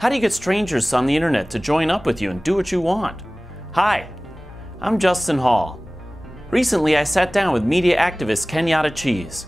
How do you get strangers on the internet to join up with you and do what you want? Hi, I'm Justin Hall. Recently, I sat down with media activist Kenyatta Cheese.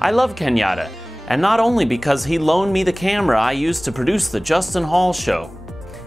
I love Kenyatta, and not only because he loaned me the camera I used to produce The Justin Hall Show.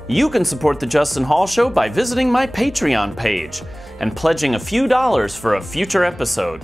You can support The Justin Hall Show by visiting my Patreon page and pledging a few dollars for a future episode.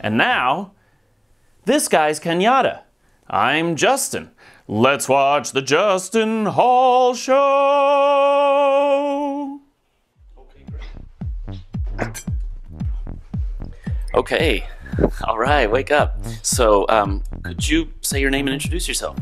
And now, this guy's Kenyatta. I'm Justin. Let's watch The Justin Hall Show! Okay. Okay. All right, wake up. So, um, could you say your name and introduce yourself?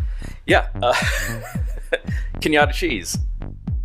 Yeah. Uh, Kenyatta Cheese.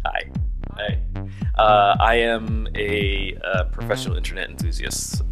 Hi. Hi. Uh, I am a, uh professional internet enthusiast.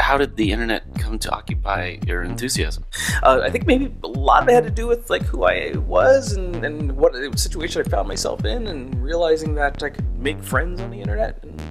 How did the internet come to occupy your enthusiasm? Uh, I think maybe a lot of it had to do with like who I was and, and what situation I found myself in, and realizing that I could make friends on the internet and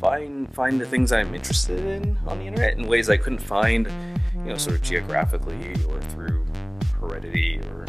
find find the things I'm interested in on the internet in ways I couldn't find, you know, sort of geographically or through heredity or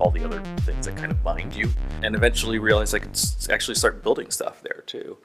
all the other things that kind of bind you. And eventually realized I could actually start building stuff there too.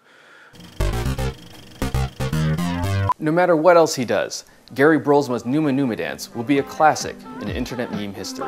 No matter what else he does, Gary Brolsma's Numa Numa dance will be a classic in internet meme history.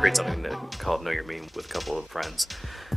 create something that called Know Your Meme with a couple of friends.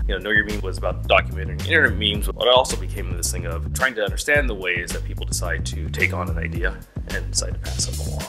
You know, Know Your Meme was about documenting internet memes, but it also became this thing of trying to understand the ways that people decide to take on an idea and decide to pass it along.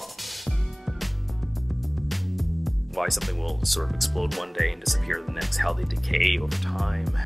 Why something will sort of explode one day and disappear the next, how they decay over time,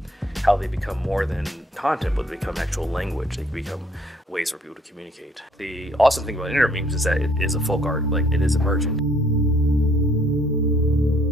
how they become more than content, but they become actual language. They become ways for people to communicate. The awesome thing about internet memes is that it is a folk art, like it is emergent.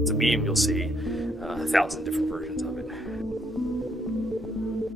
It's a meme, you'll see uh, a thousand different versions of it.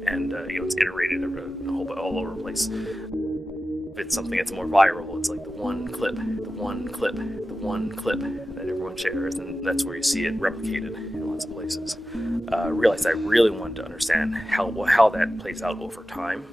And, uh, you know, it's iterated all over the place. If it's something that's more viral, it's like the one clip, the one clip, the one clip that everyone shares, and that's where you see it replicated of places. Uh, realized I really wanted to understand how, how that plays out over time.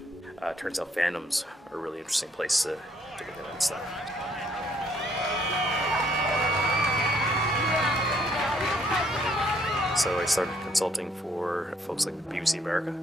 Uh, turns out fandoms are a really interesting place to, to look at that stuff. So I started consulting for folks like BBC America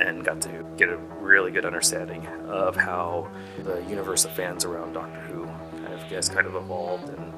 and got to get a really good understanding of how the universe of fans around Doctor Who kind of has kind of evolved and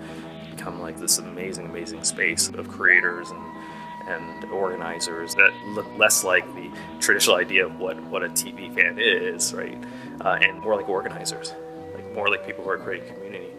become like this amazing, amazing space of creators and and organizers that look less like the traditional idea of what, what a TV fan is, right? Uh, and more like organizers, like more like people who are creating community.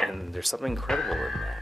And there's something incredible in that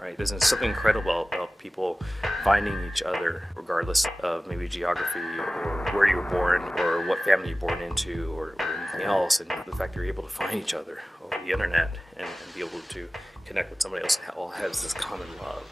right? There's something incredible about people finding each other, regardless of maybe geography or where you were born or what family you're born into or, or anything else. And the fact you're able to find each other the internet and, and be able to connect with somebody else who all has this common love.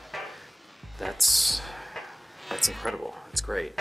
That's that's incredible. It's great.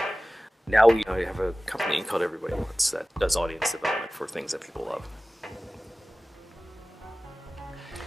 Now we, you know, we have a company called Everybody at Once that does audience development for things that people love.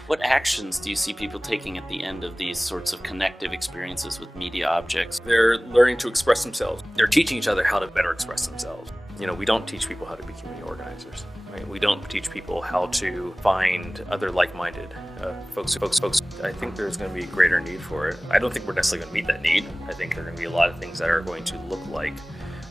What actions do you see people taking at the end of these sorts of connective experiences with media objects? They're learning to express themselves. They're teaching each other how to better express themselves. You know, we don't teach people how to be community organizers. Right? We don't teach people how to find other like-minded uh, folks. Folks, folks. I think there's going to be a greater need for it. I don't think we're necessarily going to meet that need. I think there are going to be a lot of things that are going to look like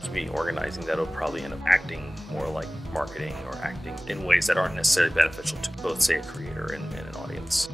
community organizing that'll probably end up acting more like marketing or acting in ways that aren't necessarily beneficial to both, say, a creator and, and an audience.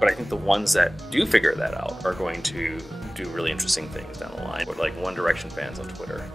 But I think the ones that do figure that out are going to do really interesting things down the line. Like One Direction fans on Twitter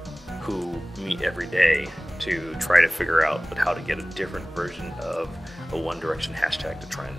who meet every day to try to figure out how to get a different version of a One Direction hashtag to trend.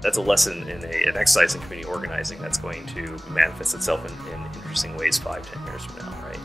That's a lesson in a, an exercise in community organizing that's going to manifest itself in, in interesting ways five, ten years from now, right?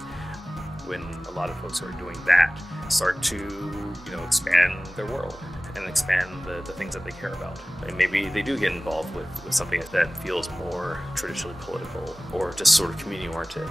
When a lot of folks who are doing that start to, you know, expand their world and expand the, the things that they care about. And maybe they do get involved with, with something that feels more traditionally political or just sort of community oriented.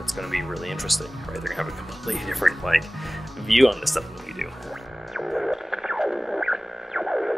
It's going to be really interesting, right? They're going to have a completely different like view on this stuff than we do.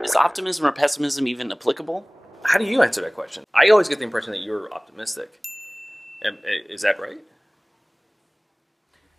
Is optimism or pessimism even applicable? How do you answer that question? I always get the impression that you're optimistic. Is that right?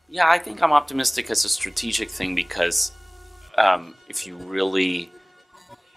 Yeah, I think I'm optimistic as a strategic thing because um, if you really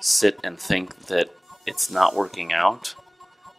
sit and think that it's not working out,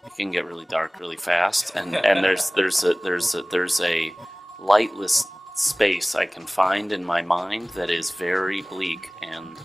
it can get really dark really fast. And and there's there's a there's a there's a lightless space I can find in my mind that is very bleak and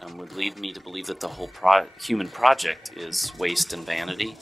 um, would lead me to believe that the whole pro- human project is waste and vanity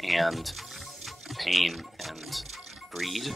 and pain and greed.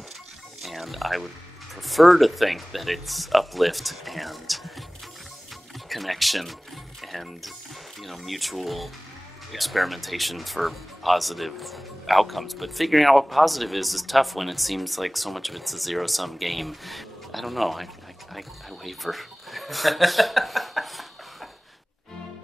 And I would prefer to think that it's uplift and connection and you know mutual experimentation for positive outcomes. But figuring out what positive is is tough when it seems like so much of it's a zero sum game. I don't know. I, I, I, I waver.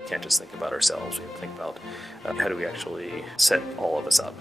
can't just think about ourselves. We have to think about uh, how do we actually set all of us up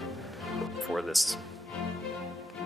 for this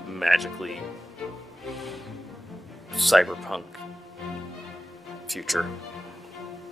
magically cyberpunk future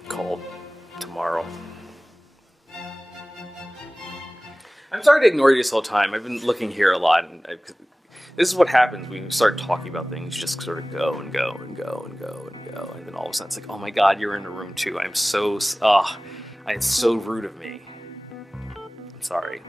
called tomorrow. I'm sorry to ignore you this whole time. I've been looking here a lot, and I, this is what happens when you start talking about things. You just sort of go and go and go and go and go, and then all of a sudden it's like, oh my god, you're in the room too. I'm so, ah, uh, it's so rude of me. I'm sorry.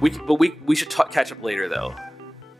We, but we, we should talk, catch up later though.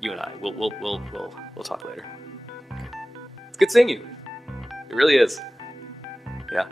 You and I. We'll, we'll, we'll, we'll, we'll talk later. It's good seeing you. It really is. Yeah.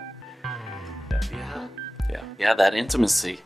Yeah. Yeah. Yeah, that intimacy.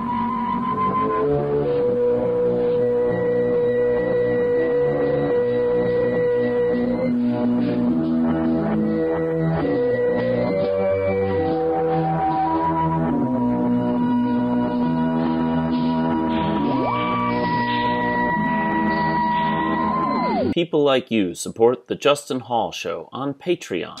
People like you support the Justin Hall Show on Patreon.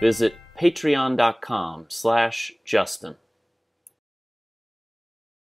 Visit patreon.com slash Justin.